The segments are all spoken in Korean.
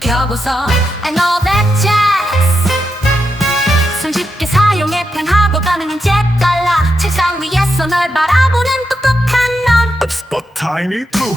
보고서 And all that jazz. 손쉽게 사용해 편하고 가능한 재달라. 책상 위에서 널 바라보는 똑똑한 넌. But tiny too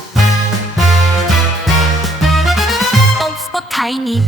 옥스퍼 타이니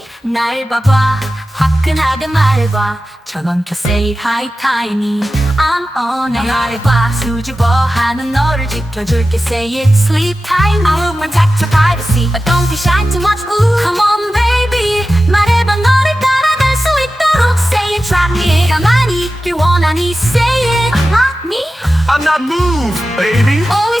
baby 날 봐봐 화끈하게 말해봐 전원 켜 say hi tiny I'm on it 말해봐 수줍어하는 너를 지켜줄게 say it sleep time 아무만 닥쳐 privacy But don't be shy too much Ooh, come on baby 말해봐 너를 따라갈 수 있도록 say it try me 가만히 있길 원하니 say it I'm not me I'm not move baby 오이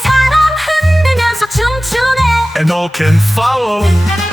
사람 흔들면서 춤추네 And all can follow 어 화면이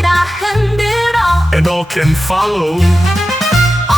벗겨지라 흔들어. And all can follow. 어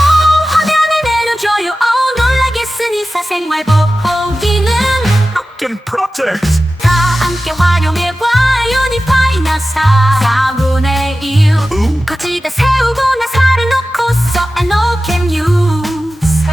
화면을 내려줘요. 어 놀라겠으니 사생활 보호기는 Can protect 다 함께 활용해봐 유니파이 나사 4분의 1 Ooh. 거치대 세우고 나사를 놓고서 And all can use.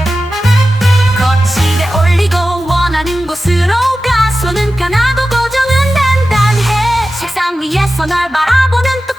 거치대 올리고 원하는 곳으로 가. 손은 편하고 고정은 단단해. 책상 위에서 널 바라보는 이름은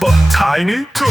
but tiny too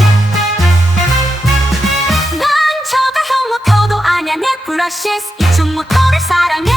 난 저가형 모터도 아냐 내 브러쉬스 이쪽 모터를 사랑해.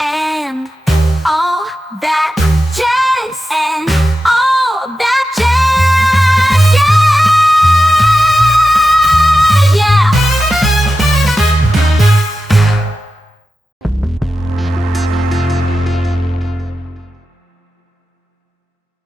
And all that